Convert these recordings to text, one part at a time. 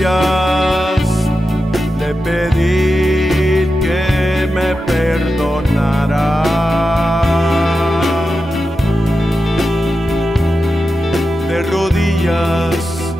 rodillas le pedí que me perdonara. De rodillas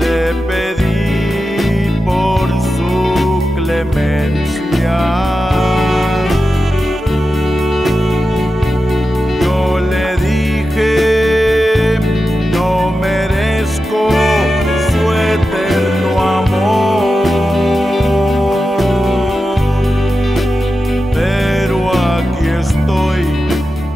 le pedí por su clemencia.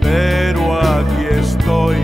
Pero aquí estoy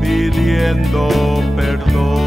pidiendo perdón.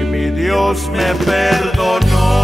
Y mi Dios me perdonó.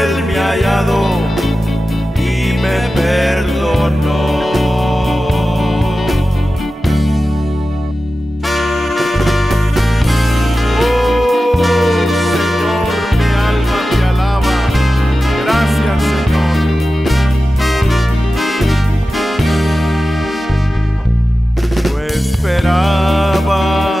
pensaba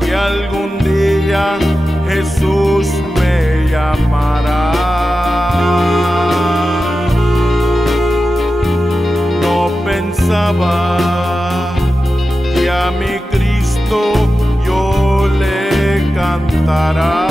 que algún día Jesús me llamará. No pensaba que a mi Cristo yo le cantará.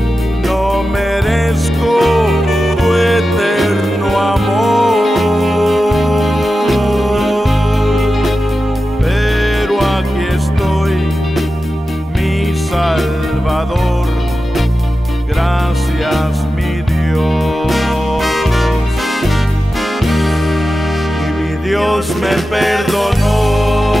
me perdonó.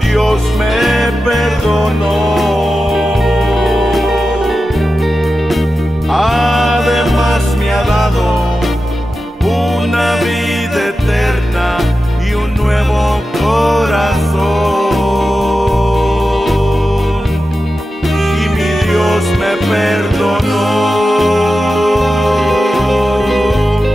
Dios me perdonó.